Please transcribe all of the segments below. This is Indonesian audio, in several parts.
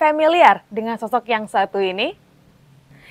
Familiar dengan sosok yang satu ini?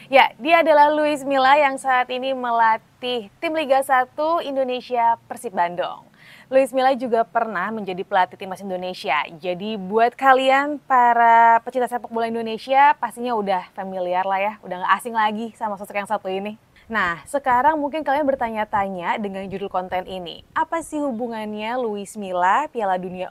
Ya, dia adalah Luis Milla yang saat ini melatih tim Liga 1 Indonesia Persib Bandung. Luis Milla juga pernah menjadi pelatih timnas Indonesia. Jadi buat kalian para pecinta sepak bola Indonesia pastinya udah familiar lah ya, udah gak asing lagi sama sosok yang satu ini. Nah, sekarang mungkin kalian bertanya-tanya dengan judul konten ini. Apa sih hubungannya Luis Milla, Piala Dunia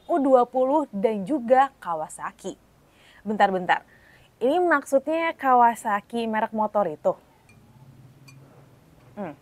U20, dan juga Kawasaki? Bentar-bentar. Ini maksudnya Kawasaki merek motor itu? Hmm.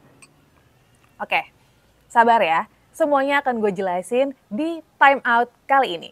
Oke, sabar ya. Semuanya akan gue jelasin di time out kali ini.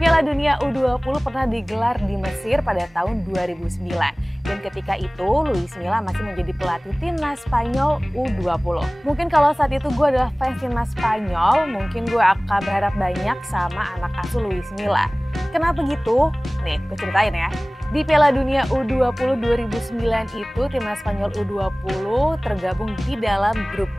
Piala Dunia U20 pernah digelar di Mesir pada tahun 2009. Dan ketika itu, Luis Milla masih menjadi pelatih timnas Spanyol U20. Mungkin kalau saat itu gue adalah fans timnas Spanyol, mungkin gue akan berharap banyak sama anak asuh Luis Milla. Kenapa gitu? Nih, gue ceritain ya. Di Piala Dunia U20 2009 itu timnas Spanyol U20 tergabung di dalam grup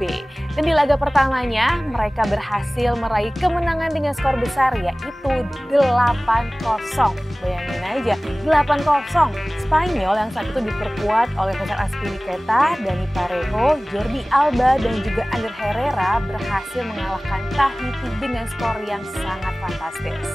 B. Dan di laga pertamanya mereka berhasil meraih kemenangan dengan skor besar yaitu 8-0. Bayangin aja, 8-0. Spanyol yang saat itu diperkuat oleh Cesar Azpilicueta, Dani Parejo, Jordi Alba dan juga Ander Herrera berhasil mengalahkan Tahiti dengan skor yang sangat fantastis.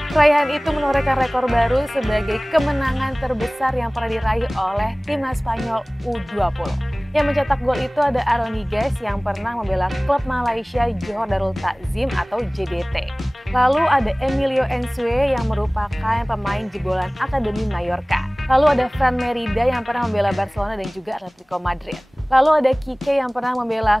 Raihan itu menorehkan rekor baru sebagai kemenangan terbesar yang pernah diraih oleh timnas Spanyol U20. Yang mencetak gol itu ada Aaron Higuez yang pernah membela klub Malaysia Johor Darul Takzim atau JDT. Lalu ada Emilio Ensue yang merupakan pemain jebolan Akademi Mallorca. Lalu ada Fran Merida yang pernah membela Barcelona dan juga Atletico Madrid. Lalu ada Kike yang pernah membela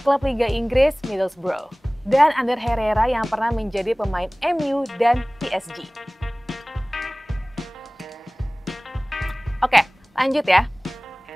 klub Liga Inggris Middlesbrough dan Ander Herrera yang pernah menjadi pemain MU dan PSG. Oke, lanjut ya.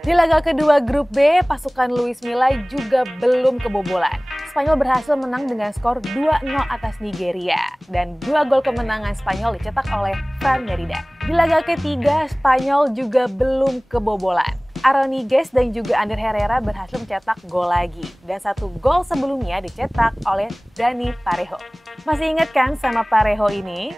Di laga kedua grup B, pasukan Luis Milla juga belum kebobolan. Spanyol berhasil menang dengan skor 2-0 atas Nigeria. Dan dua gol kemenangan Spanyol dicetak oleh Fran Merida. Di laga ketiga, Spanyol juga belum kebobolan. Aroniges dan juga Ander Herrera berhasil mencetak gol lagi. Dan satu gol sebelumnya dicetak oleh Dani Parejo. Masih ingat kan sama Parejo ini?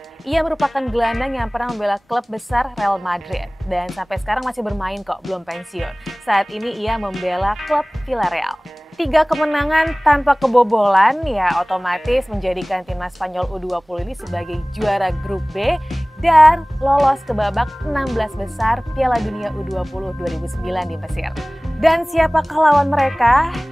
Ia merupakan gelandang yang pernah membela klub besar Real Madrid. Dan sampai sekarang masih bermain kok, belum pensiun. Saat ini ia membela klub Villarreal. Tiga kemenangan tanpa kebobolan ya otomatis menjadikan timnas Spanyol U20 ini sebagai juara grup B dan lolos ke babak 16 besar Piala Dunia U20 2009 di Mesir. Dan siapakah lawan mereka?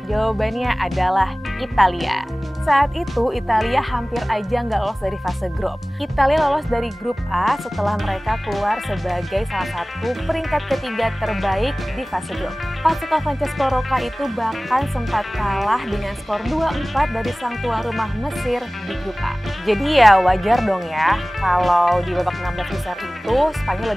Jawabannya adalah Italia. Saat itu Italia hampir aja nggak lolos dari fase grup. Italia lolos dari grup A setelah mereka keluar sebagai salah satu peringkat ketiga terbaik di fase grup. Pasukan Francesco Roca itu bahkan sempat kalah dengan skor 2-4 dari sang tuan rumah Mesir di grup A. Jadi ya wajar dong ya kalau di babak 16 besar itu Spanyol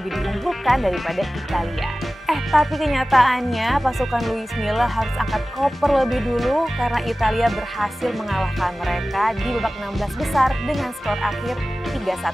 lebih diunggulkan daripada Italia. Eh tapi kenyataannya pasukan Luis Milla harus angkat koper lebih dulu karena Italia berhasil mengalahkan mereka di babak 16 besar dengan skor akhir 3-1.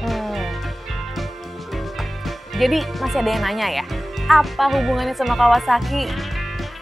Hmm. Jadi masih ada yang nanya ya, apa hubungannya sama Kawasaki?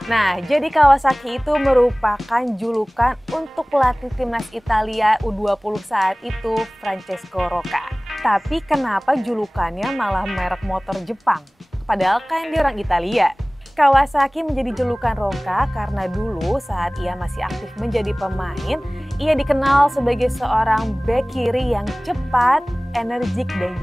Nah, jadi Kawasaki itu merupakan julukan untuk pelatih timnas Italia U20 saat itu, Francesco Rocca. Tapi kenapa julukannya malah merek motor Jepang? Padahal kan dia orang Italia. Kawasaki menjadi julukan Roka karena dulu saat ia masih aktif menjadi pemain, ia dikenal sebagai seorang back kiri yang cepat, energik, dan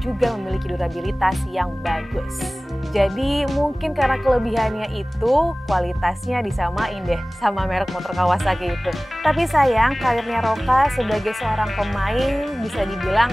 juga memiliki durabilitas yang bagus. Jadi mungkin karena kelebihannya itu kualitasnya disamain deh sama merek motor Kawasaki itu. Tapi sayang karirnya Roka sebagai seorang pemain bisa dibilang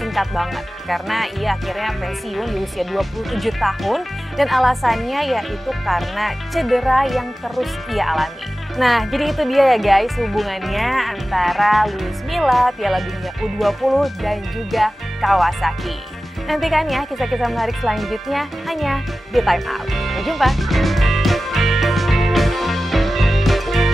singkat banget karena ia akhirnya pensiun di usia 27 tahun dan alasannya yaitu karena cedera yang terus ia alami. Nah, jadi itu dia ya guys hubungannya antara Luis Milla, Piala Dunia U20 dan juga Kawasaki. Nantikan ya kisah-kisah menarik selanjutnya hanya di Time Out. Sampai jumpa!